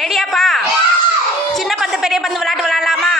ரெடியாப்பா. சின்ன பந்து பெரிய பந்து விளையாட்டு விளையாடலாமா?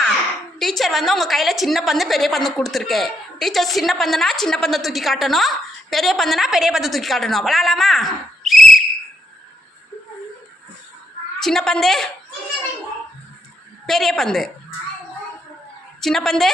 டீச்சர் வந்து உங்கள் கையில் சின்ன பந்து பெரிய பந்து கொடுத்துருக்கு. டீச்சர் சின்ன பந்துனா சின்ன பந்தை தூக்கி காட்டணும். பெரிய பந்துனா பெரிய பந்தை தூக்கி காட்டணும். விளையாடலாமா? சின்ன பந்து பெரிய பந்து. சின்ன பந்து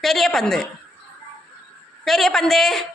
பெரிய பந்து. பெரிய பந்து.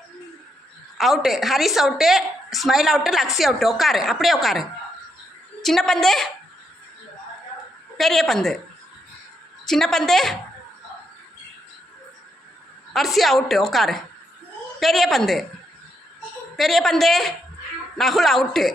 Out Harish out smile out Lakshi out உட்காரு. அப்படியே உட்காரு. சின்ன பந்து? பெரிய பந்து. சின்ன பந்து? அரிசி அவுட்டு உட்காரு பெரிய பந்து. பெரிய பந்து? நகுல் அவுட்டு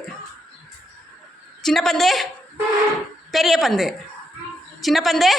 சின்ன பந்து? பெரிய பந்து. சின்ன பந்து?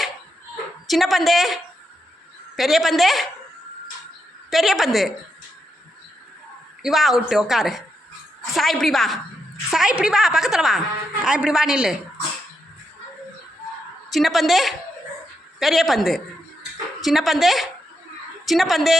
சின்ன பந்து. பெரிய பந்து? பெரிய பந்து. இவா அவுட்டு உட்காரு சாய் இப்படி வா. சாய் இப்படி வா பக்கத்தில் வா. ஆ இப்படி வா நில்லு. சின்ன பந்து பெரிய பந்து. சின்ன பந்து சின்ன பந்து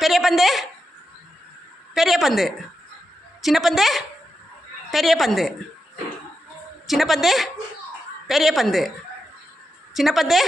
பெரிய பந்து பெரிய பந்து. சின்ன பந்து பெரிய பந்து. சின்ன பந்து பெரிய பந்து. சின்ன பந்து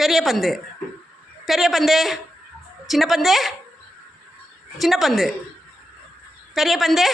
பெரிய பந்து. பெரிய பந்து சின்ன பந்து சின்ன பந்து. பெரிய பந்து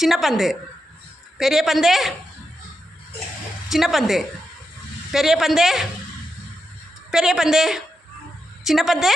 சின்ன பந்து. பெரிய பந்து. சின்ன பந்து. பெரிய பந்து. பெரிய பந்து. சின்ன பந்து.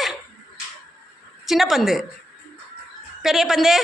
சின்ன பந்து. பெரிய பந்து.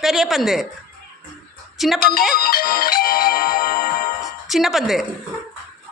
பெரிய பந்து. சின்ன பந்து. சின்ன பந்து.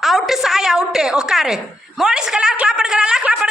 அவுட்டு சாய் அவுட்டு உட்காரு மோனிஸ்க்கு எல்லாம் கிளாப் பண்ணுங்க. நல்லா clap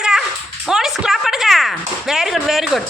Monish clap very good very good